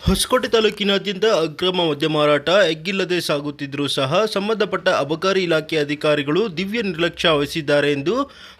ಹೊಸಕೋಟೆ ತಾಲೂಕಿನಾದ್ಯಂತ ಅಕ್ರಮ ಮದ್ಯ ಮಾರಾಟ ಎಗ್ಗಿಲ್ಲದೆ ಸಾಗುತ್ತಿದ್ದರೂ ಸಹ ಸಂಬಂಧಪಟ್ಟ ಅಬಕಾರಿ ಇಲಾಖೆ ಅಧಿಕಾರಿಗಳು ದಿವ್ಯ ನಿರ್ಲಕ್ಷ್ಯ ವಹಿಸಿದ್ದಾರೆ ಎಂದು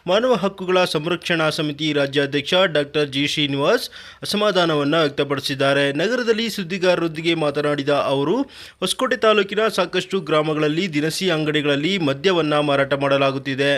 ಮಾನವ ಹಕ್ಕುಗಳ ಸಂರಕ್ಷಣಾ ಸಮಿತಿ ರಾಜ್ಯಾಧ್ಯಕ್ಷ ಡಾಕ್ಟರ್ ಜಿ ಶ್ರೀನಿವಾಸ್ ಅಸಮಾಧಾನವನ್ನು ವ್ಯಕ್ತಪಡಿಸಿದ್ದಾರೆ. ನಗರದಲ್ಲಿ ಸುದ್ದಿಗಾರರೊಂದಿಗೆ ಮಾತನಾಡಿದ ಅವರು, ಹೊಸಕೋಟೆ ತಾಲೂಕಿನ ಸಾಕಷ್ಟು ಗ್ರಾಮಗಳಲ್ಲಿ ದಿನಸಿ ಅಂಗಡಿಗಳಲ್ಲಿ ಮದ್ಯವನ್ನು ಮಾರಾಟ ಮಾಡಲಾಗುತ್ತಿದೆ.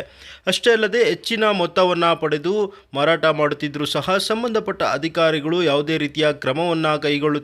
ಅಷ್ಟೇ ಅಲ್ಲದೆ ಹೆಚ್ಚಿನ ಮೊತ್ತವನ್ನು ಪಡೆದು ಮಾರಾಟ ಮಾಡುತ್ತಿದ್ದರೂ ಸಹ ಸಂಬಂಧಪಟ್ಟ ಅಧಿಕಾರಿಗಳು ಯಾವುದೇ ರೀತಿಯ ಕ್ರಮವನ್ನು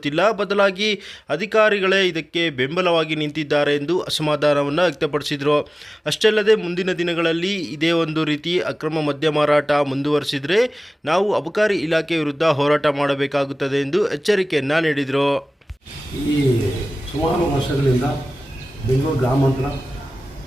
ಕೈಗೊಳ್ಳುತ್ತಿಲ್ಲ ಬದಲಾಗಿ ಅಧಿಕಾರಿಗಳೇ ಇದಕ್ಕೆ ಬೆಂಬಲವಾಗಿ ನಿಂತಿದ್ದಾರೆ ಎಂದು ಅಸಮಾಧಾನವನ್ನು ವ್ಯಕ್ತಪಡಿಸಿದರು. ಅಷ್ಟೇ ಅಲ್ಲದೆ ಮುಂದಿನ ದಿನಗಳಲ್ಲಿ ಇದೇ ಒಂದು ರೀತಿ ಅಕ್ರಮ ಮದ್ಯ ಮಾರಾಟ ಮುಂದುವರಿಸಿದರೆ ನಾವು ಅಬಕಾರಿ ಇಲಾಖೆ ವಿರುದ್ಧ ಹೋರಾಟ ಮಾಡಬೇಕಾಗುತ್ತದೆ ಎಂದು ಎಚ್ಚರಿಕೆಯನ್ನು ನೀಡಿದರು. ಈ ಸುಮಾರು ವರ್ಷಗಳಿಂದ ಬೆಂಗಳೂರು ಗ್ರಾಮಾಂತರ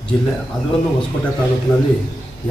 ಜಿಲ್ಲೆ, ಅದರಲ್ಲೂ ಹೊಸಕೋಟೆ ತಾಲೂಕಿನಲ್ಲಿ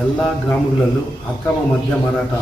ಎಲ್ಲ ಗ್ರಾಮಗಳಲ್ಲೂ ಅಕ್ರಮ ಮದ್ಯ ಮಾರಾಟ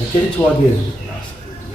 ಯಥೇಚ್ಛವಾಗಿ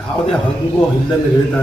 ಯಾವುದೇ ಹಂಗು ಇಲ್ಲದೆ ನಡೀತಾ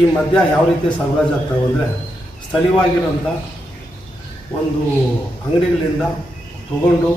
ಈ ಮದ್ಯ ಯಾವ ರೀತಿ ಸರಬರಾಜು ಆಗ್ತಾವೆ ಅಂದರೆ ಸ್ಥಳೀಯವಾಗಿರೋಂಥ ಒಂದು ಅಂಗಡಿಗಳಿಂದ ತಗೊಂಡು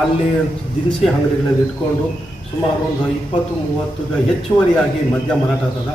ಅಲ್ಲಿ ದಿನಸಿ ಅಂಗಡಿಗಳಲ್ಲಿ ಇಟ್ಕೊಂಡು ಸುಮಾರು ಒಂದು ಇಪ್ಪತ್ತು ಮೂವತ್ತು ಹೆಚ್ಚುವರಿಯಾಗಿ ಮದ್ಯ ಮಾರಾಟ ಆಗ್ತದೆ.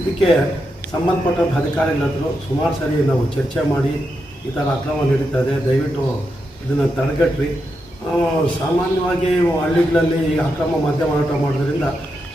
ಇದಕ್ಕೆ ಸಂಬಂಧಪಟ್ಟಂಥ ಅಧಿಕಾರಿಗಳಾದರೂ ಸುಮಾರು ಸರಿ ನಾವು ಚರ್ಚೆ ಮಾಡಿ ಈ ಥರ ಅಕ್ರಮ ನಡೀತಾ ಇದೆ, ದಯವಿಟ್ಟು ಇದನ್ನು ತಡೆಗಟ್ಟ್ರಿ ಸಾಮಾನ್ಯವಾಗಿ ಹಳ್ಳಿಗಳಲ್ಲಿ ಅಕ್ರಮ ಮದ್ಯ ಮಾರಾಟ ಮಾಡೋದ್ರಿಂದ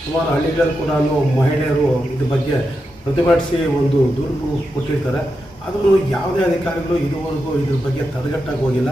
ಸುಮಾರು ಹಳ್ಳಿಗಳಲ್ಲಿ ಕೂಡ ಮಹಿಳೆಯರು ಇದ್ರ ಬಗ್ಗೆ ಪ್ರತಿಭಟಿಸಿ ಒಂದು ದೂರು ಕೊಟ್ಟಿರ್ತಾರೆ. ಆದರೂ ಯಾವುದೇ ಅಧಿಕಾರಿಗಳು ಇದುವರೆಗೂ ಇದ್ರ ಬಗ್ಗೆ ತಡೆಗಟ್ಟಕ್ಕೆ ಹೋಗಿಲ್ಲ.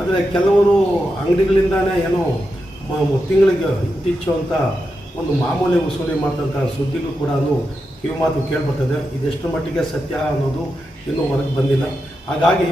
ಆದರೆ ಕೆಲವರು ಅಂಗಡಿಗಳಿಂದಾನೇ ಏನೋ ತಿಂಗಳಿಗೆ ಇತ್ತೀಚು ಅಂತ ಒಂದು ಮಾಮೂಲಿ ವಸೂಲಿ ಮಾಡ್ತಂಥ ಸುದ್ದಿಗೂ ಕೂಡ ಕಿವಿ ಮಾತು ಕೇಳ್ಬರ್ತದೆ ಇದೆಷ್ಟು ಮಟ್ಟಿಗೆ ಸತ್ಯ ಅನ್ನೋದು ಇನ್ನೂ ಹೊರಗೆ ಬಂದಿಲ್ಲ. ಹಾಗಾಗಿ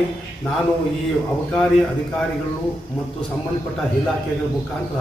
ನಾನು ಈ ಅಬಕಾರಿ ಅಧಿಕಾರಿಗಳು ಮತ್ತು ಸಂಬಂಧಪಟ್ಟ ಇಲಾಖೆಗಳ ಮುಖಾಂತರ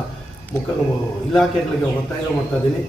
ಮುಖ, ಇಲಾಖೆಗಳಿಗೆ ಒತ್ತಾಯ ಮಾಡ್ತಾ ಇದ್ದೀನಿ.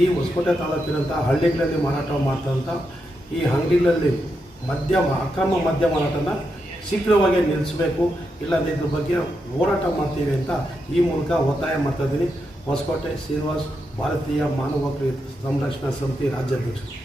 ಈ ಹೊಸಕೋಟೆ ತಾಲೂಕಿನಂಥ ಹಳ್ಳಿಗಳಲ್ಲಿ ಮಾರಾಟ ಮಾಡ್ತಂಥ ಈ ಅಂಗಡಿಗಳಲ್ಲಿ ಮದ್ಯ ಅಕ್ರಮ ಮದ್ಯ ಮಾರಾಟನ ಶೀಘ್ರವಾಗಿ ನಿಲ್ಲಿಸಬೇಕು. ಇಲ್ಲಾಂದರೆ ಇದ್ರ ಬಗ್ಗೆ ಹೋರಾಟ ಮಾಡ್ತೀವಿ ಅಂತ ಈ ಮೂಲಕ ಒತ್ತಾಯ ಮಾಡ್ತಾ ಇದ್ದೀನಿ. ಹೊಸಕೋಟೆ ಶ್ರೀನಿವಾಸ್ ಭಾರತೀಯ ಮಾನವ ಸಂರಕ್ಷಣಾ ಸಮಿತಿ ರಾಜ್ಯಾಧ್ಯಕ್ಷರು.